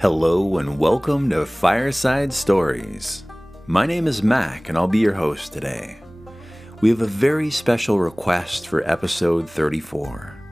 Hello and welcome to Fireside Stories. My name is Mac and I'll be your host today. We have a very special request for episode 34.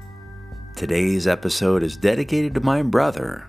Today's episode is dedicated to my brother.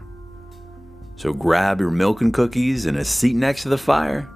So grab your milk and cookies and a seat next to the fire.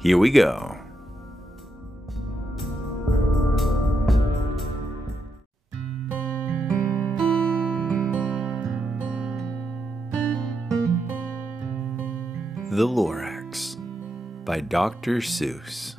Here we go. The Lorax by Dr. Seuss.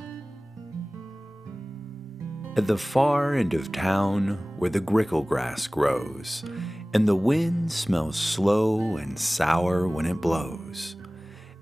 At the far end of town, where the grickle grass grows, and the wind smells slow and sour when it blows,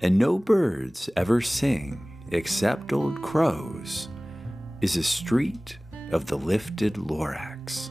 and no birds ever sing except old crows, is a street of the lifted Lorax.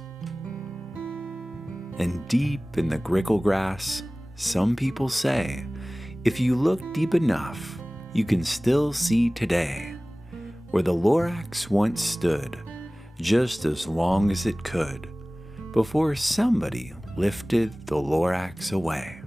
And deep in the grickle grass, some people say, if you look deep enough, you can still see today where the Lorax once stood, just as long as it could, before somebody lifted the Lorax away.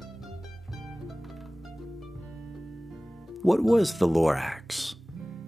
What was the Lorax?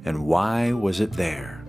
And why was it there?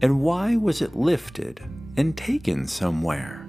And why was it lifted and taken somewhere?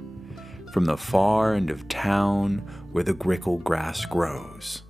From the far end of town where the grickle grass grows.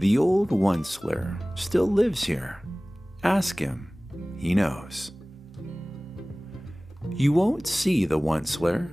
The old Onceler still lives here. Ask him, he knows. You won't see the Onceler.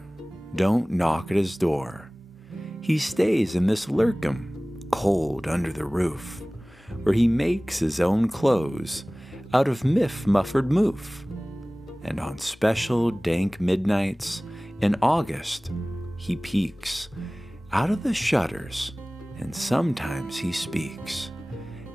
Don't knock at his door. He stays in this Lerkim, cold under the roof, where he makes his own clothes out of miff muffered moof. And on special dank midnights in August, he peeks out of the shutters and sometimes he speaks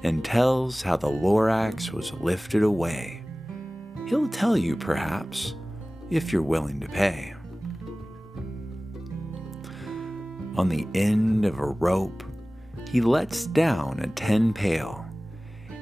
and tells how the Lorax was lifted away. He'll tell you, perhaps, if you're willing to pay. On the end of a rope, he lets down a ten pail,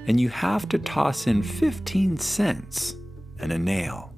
and you have to toss in fifteen cents and a nail,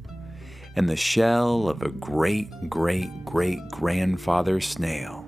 and the shell of a great great great grandfather snail.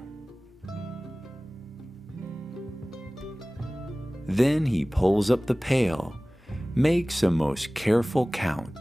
Then he pulls up the pail, makes a most careful count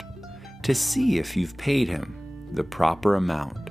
to see if you've paid him the proper amount.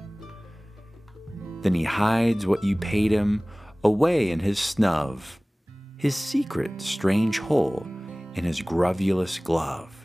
Then he hides what you paid him away in his snub, his secret strange hole in his grovulous glove.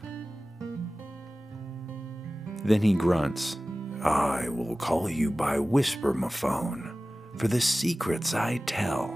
Then he grunts, I will call you by whisper-mophone, for the secrets I tell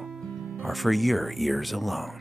are for your ears alone.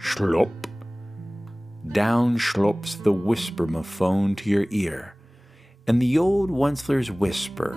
Schlop. Down schlops the whisper-mophone to your ear, and the old Onceler's whisper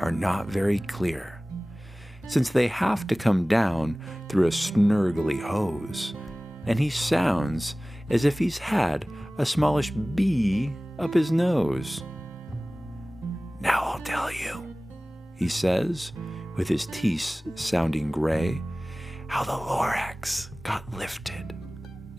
are not very clear, since they have to come down through a snurgly hose, and he sounds as if he's had a smallish bee up his nose. Now I'll tell you, he says, with his teeth sounding gray, how the Lorax got lifted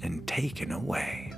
and taken away.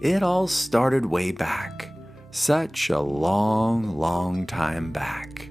It all started way back, such a long, long time back.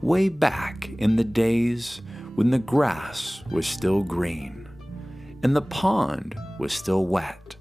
Way back in the days when the grass was still green, and the pond was still wet,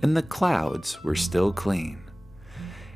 and the clouds were still clean,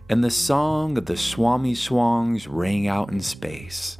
and the song of the Swomee-Swans rang out in space.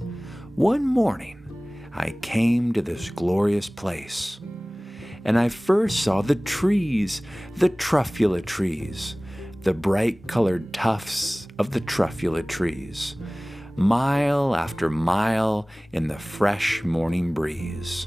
One morning, I came to this glorious place. And I first saw the trees, the truffula trees, the bright colored tufts of the truffula trees, mile after mile in the fresh morning breeze.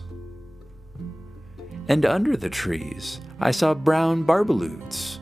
And under the trees, I saw brown barbaloots,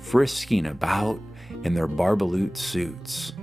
frisking about in their barbaloot suits,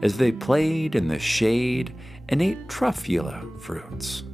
as they played in the shade and ate truffula fruits.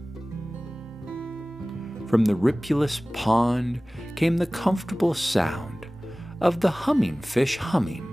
From the ripulous pond came the comfortable sound of the humming fish humming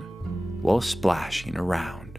while splashing around.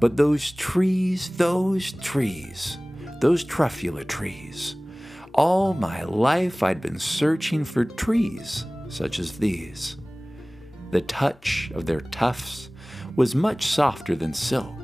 But those trees, those trees, those truffula trees, all my life I'd been searching for trees such as these. The touch of their tufts was much softer than silk,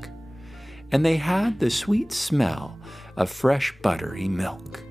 and they had the sweet smell of fresh buttery milk.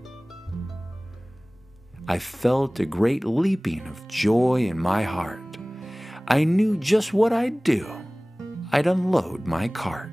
I felt a great leaping of joy in my heart. I knew just what I'd do. I'd unload my cart.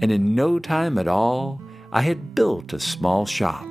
And in no time at all, I had built a small shop.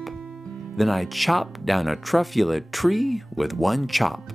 Then I chopped down a truffula tree with one chop.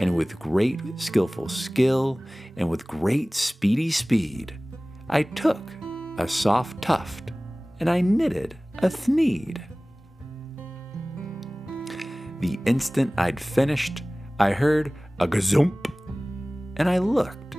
And with great skillful skill and with great speedy speed, I took a soft tuft and I knitted a thneed. The instant I'd finished, I heard a gazump, and I looked.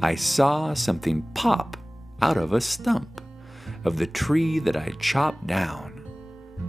I saw something pop out of a stump of the tree that I chopped down.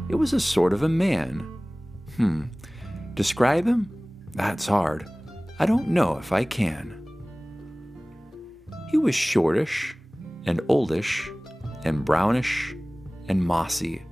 It was a sort of a man. Hmm, describe him? That's hard. I don't know if I can. He was shortish and oldish and brownish and mossy,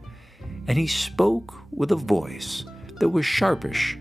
and he spoke with a voice that was sharpish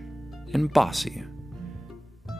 and bossy.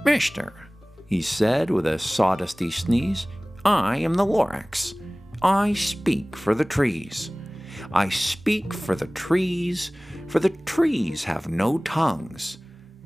Mister, he said with a sawdusty sneeze, I am the Lorax. I speak for the trees. I speak for the trees, for the trees have no tongues.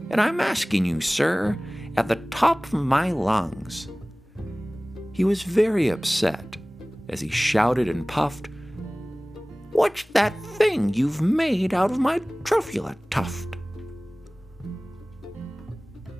And I'm asking you, sir, at the top of my lungs. He was very upset as he shouted and puffed, What's that thing you've made out of my truffula tuft?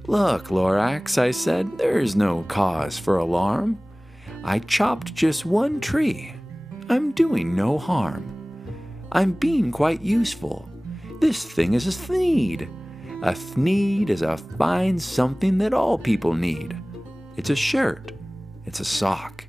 Look, Lorax, I said, there's no cause for alarm. I chopped just one tree. I'm doing no harm. I'm being quite useful. This thing is a thneed. A thneed is a fine something that all people need. It's a shirt. It's a sock.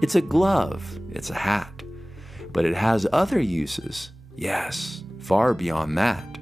It's a glove. It's a hat. But it has other uses. Yes, far beyond that.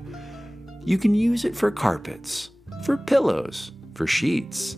You can use it for carpets, for pillows, for sheets,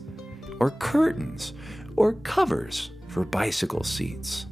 or curtains, or covers for bicycle seats.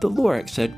The Lorax said,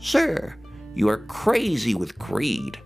Sir, you are crazy with greed.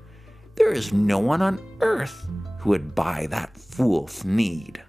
There is no one on earth who would buy that fool Thneed.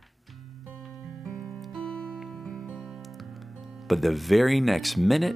But the very next minute,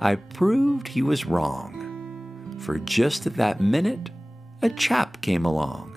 I proved he was wrong. For just at that minute, a chap came along,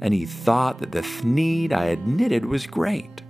and he thought that the Thneed I had knitted was great.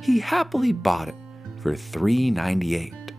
He happily bought it for three ninety eight.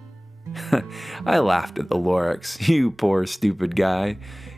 I laughed at the Lorax. You poor stupid guy.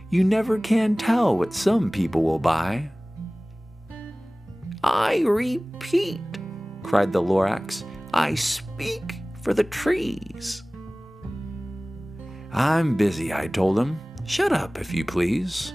You never can tell what some people will buy. I repeat, cried the Lorax, I speak for the trees. I'm busy, I told him. Shut up, if you please.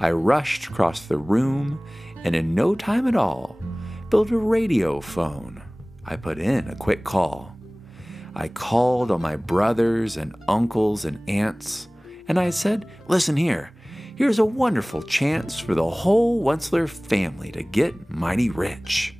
I rushed across the room and in no time at all built a radio phone. I put in a quick call. I called on my brothers and uncles and aunts, and I said, Listen here, here's a wonderful chance for the whole Onceler family to get mighty rich.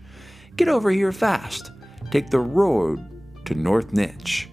Get over here fast. Take the road to North Nitch.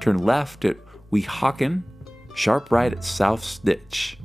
Turn left at Weehawken, sharp right at South Stitch.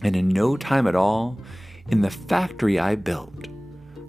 And in no time at all, in the factory I built,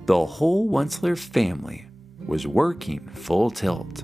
the whole Onceler family was working full tilt.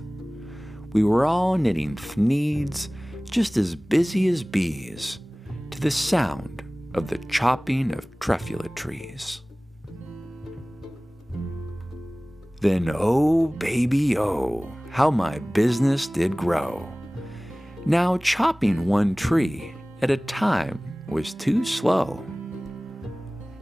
We were all knitting thneeds, just as busy as bees, to the sound of the chopping of truffula trees. Then, oh, baby, oh, how my business did grow. Now, chopping one tree at a time was too slow.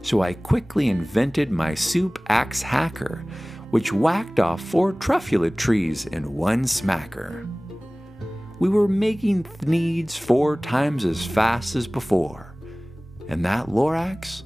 So I quickly invented my Super-Axe-Hacker which whacked off four truffula trees in one smacker. We were making thneeds four times as fast as before, and that Lorax,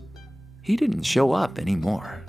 he didn't show up anymore.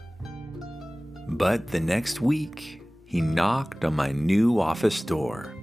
But the next week, he knocked on my new office door,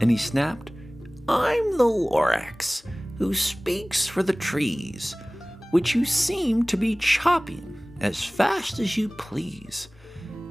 and he snapped, I'm the Lorax who speaks for the trees, which you seem to be chopping as fast as you please.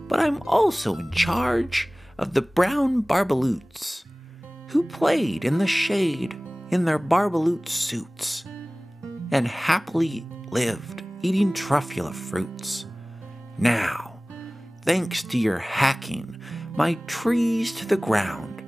But I'm also in charge of the brown Barbaloots, who played in the shade in their Barbaloot suits, and happily lived eating truffula fruits. Now, thanks to your hacking my trees to the ground,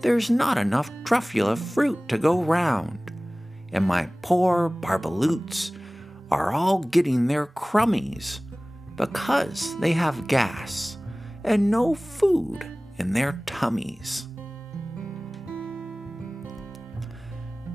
there's not enough truffula fruit to go round, and my poor barbaloots are all getting their crummies because they have gas and no food in their tummies.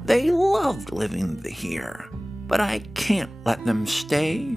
They loved living here, but I can't let them stay.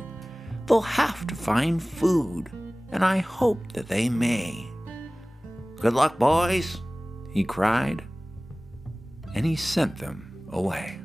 They'll have to find food, and I hope that they may. Good luck, boys, he cried, and he sent them away.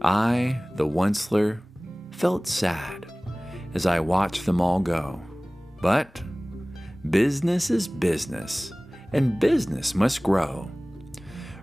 I, the Onceler, felt sad as I watched them all go. But business is business, and business must grow,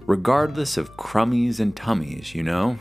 regardless of crummies and tummies, you know.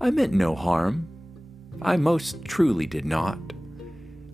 I meant no harm. I most truly did not.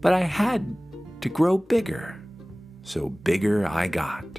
But I had to grow bigger, so bigger I got.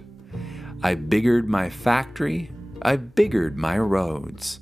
I biggered my factory, I biggered my roads,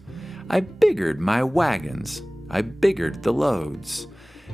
I biggered my wagons, I biggered the loads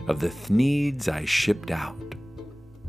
of the thneeds I shipped out.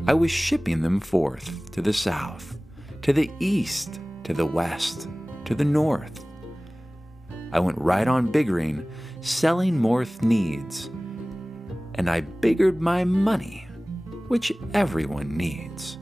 I was shipping them forth to the south, to the east, to the west, to the north. I went right on biggering, selling more thneeds, and I biggered my money, which everyone needs.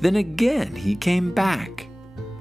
Then again he came back.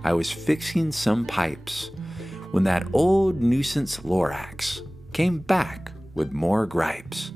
I was fixing some pipes when that old nuisance Lorax came back with more gripes.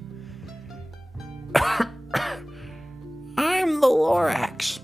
I'm the Lorax.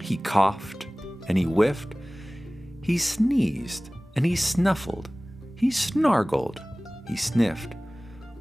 He coughed and he whiffed. He sneezed and he snuffled. He snargled. He sniffed.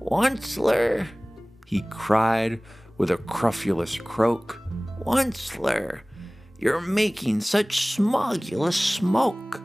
Onceler, he cried with a crufulous croak. Onceler, you're making such smogulous smoke.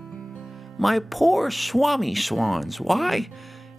My poor Swomee-Swans, why,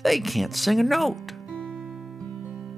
they can't sing a note.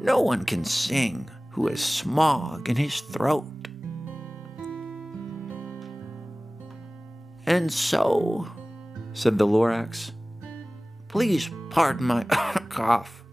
No one can sing who has smog in his throat. And so, said the Lorax, please pardon my cough.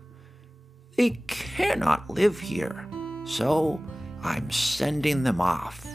They cannot live here, so I'm sending them off.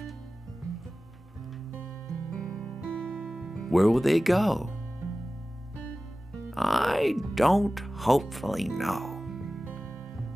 Where will they go? I don't hopefully know.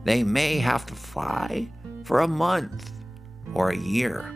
They may have to fly for a month or a year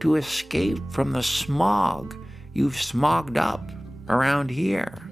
to escape from the smog you've smogged up around here.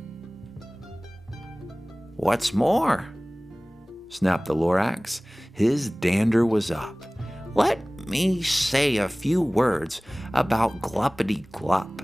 What's more, snapped the Lorax, his dander was up. Let me say a few words about Gluppity Glup.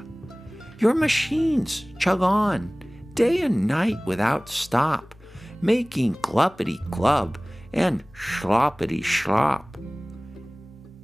Your machines chug on day and night without stop, making gluppity glub and sloppity slop.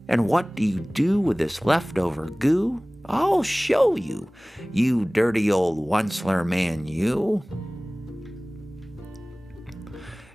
And what do you do with this leftover goo? I'll show you, you dirty old Onceler man, you.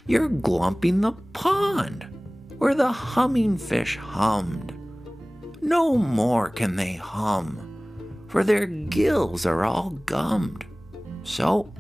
You're glumping the pond where the humming fish hummed. No more can they hum, for their gills are all gummed. So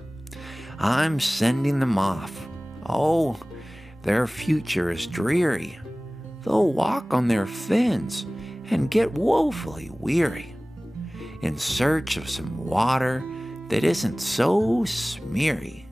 I'm sending them off. Oh, their future is dreary. They'll walk on their fins and get woefully weary in search of some water that isn't so smeary.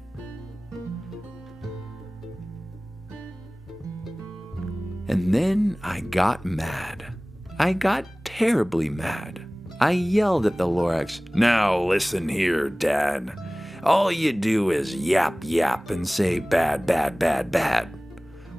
And then I got mad. I got terribly mad. I yelled at the Lorax, Now listen here, Dad. All you do is yap yap and say bad, bad, bad, bad.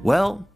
Well,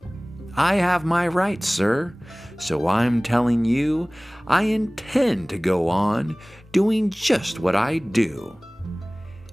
I have my rights, sir, so I'm telling you I intend to go on doing just what I do.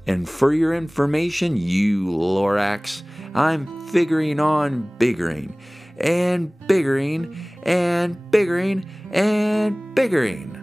And for your information, you Lorax, I'm figuring on biggering and biggering and biggering and biggering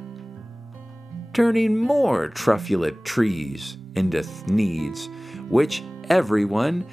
turning more truffula trees into thneeds, which everyone,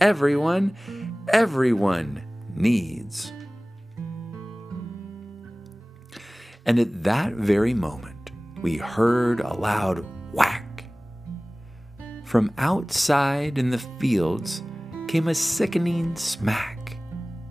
everyone, everyone needs. And at that very moment, we heard a loud whack. From outside in the fields came a sickening smack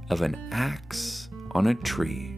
of an axe on a tree.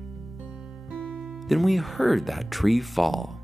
Then we heard that tree fall,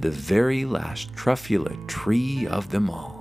the very last truffula tree of them all.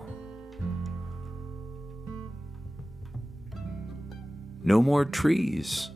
No more trees,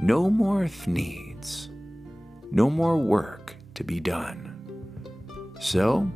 no more needs, no more work to be done. So,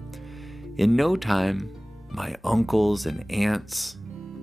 in no time, my uncles and aunts,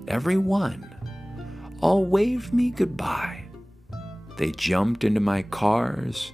every one, all waved me goodbye. They jumped into my cars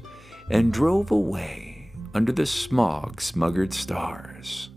and drove away under the smog smuggered stars.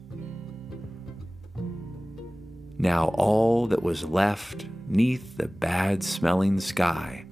Now all that was left neath the bad smelling sky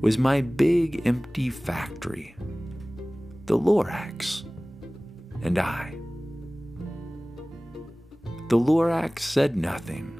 was my big empty factory, the Lorax, and I. The Lorax said nothing,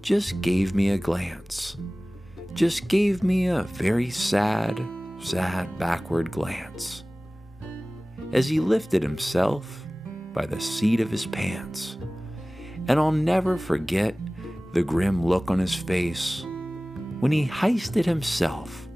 just gave me a glance, just gave me a very sad, sad backward glance as he lifted himself by the seat of his pants. And I'll never forget the grim look on his face when he heisted himself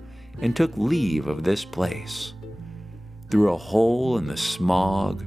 and took leave of this place through a hole in the smog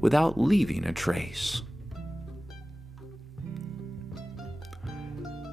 without leaving a trace.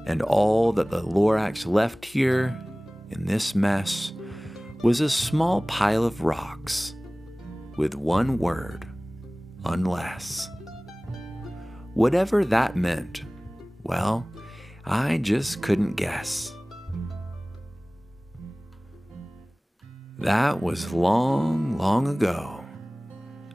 And all that the Lorax left here in this mess was a small pile of rocks with one word, unless. Whatever that meant, well, I just couldn't guess. That was long, long ago.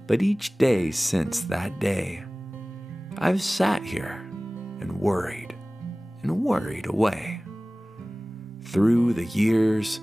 But each day since that day, I've sat here and worried and worried away. Through the years,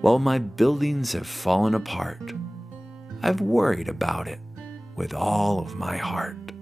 while my buildings have fallen apart, I've worried about it with all of my heart.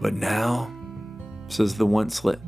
But now, says the Onceler,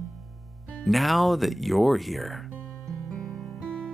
now that you're here,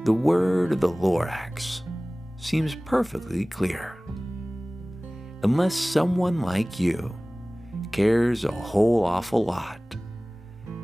the word of the Lorax seems perfectly clear. Unless someone like you cares a whole awful lot,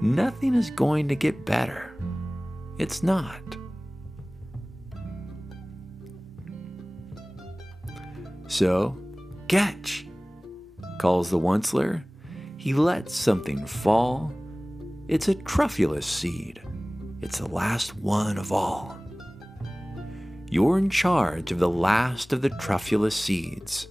nothing is going to get better. It's not. So, catch, calls the onceler. He lets something fall. It's a truffula seed. It's the last one of all. You're in charge of the last of the truffula seeds,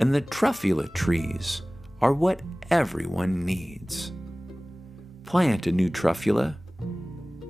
and the truffula trees are what everyone needs. Plant a new truffula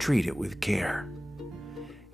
treat it with care.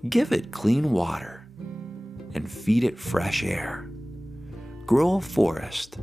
Give it clean water and feed it fresh air. Grow a forest,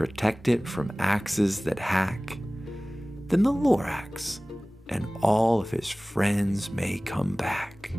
protect it from axes that hack. Then the Lorax and all of his friends may come back.